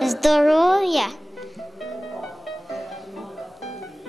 здоров'я,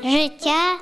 життя.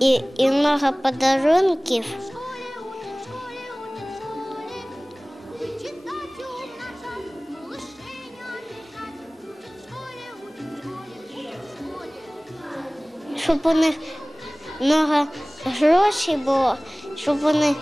І, і много подарунків. Щоб у них много грошей було, щоб вони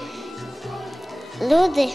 люди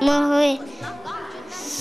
могли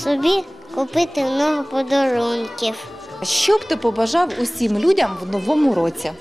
собі купити много подарунків. Що б ти побажав усім людям в новому році?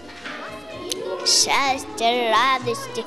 щастя, радості,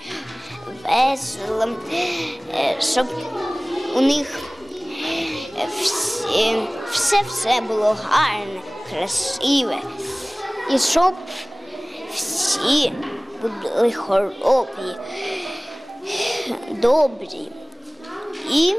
весело, е, щоб у них все-все було гарне, красиве. І щоб всі були хоробрі, добрі і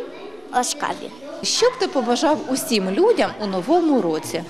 ласкаві. Що б ти побажав усім людям у новому році?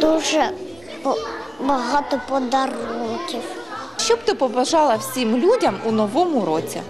Дуже багато подарунків. Що б ти побажала всім людям у новому році?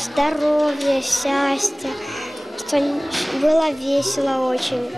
здоровья, счастья, что было весело очень,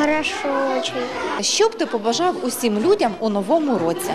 хорошо очень, Що б ти побажав усім людям у новому році?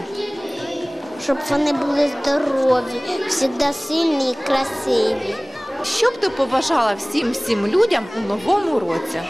щоб вони були здорові, завжди сильні і красиві. Що б ти побажала всім всім людям у новому році?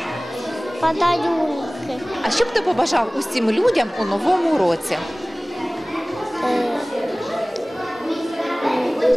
Подарунки, А що б ти побажав усім людям у новому році?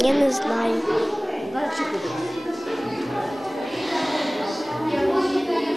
я не знаю.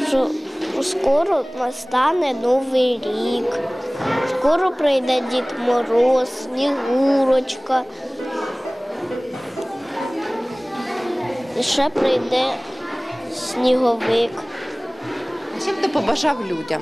Що скоро настане новий рік. Скоро прийде Дід Мороз, Снігурочка. І ще прийде сніговик. Б ти побажав людям?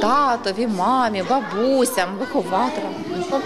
Татові, мамі, бабусям, вихователям.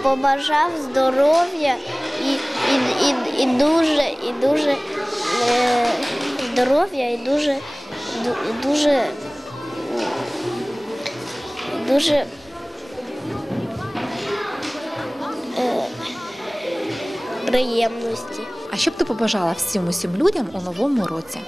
Побажав здоров'я і, і, і, і дуже, і дуже е, здоров'я і дуже, ду- дуже, дуже е, приємності. А що б ти побажала всім усім людям у новому році?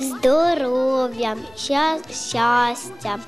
Здоров'я, щастя,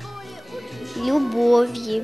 любові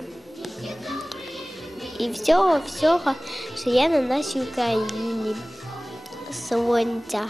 і всього, всього, що є на нашій Україні. Сонця,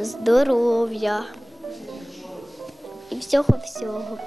здоров'я і всього всього.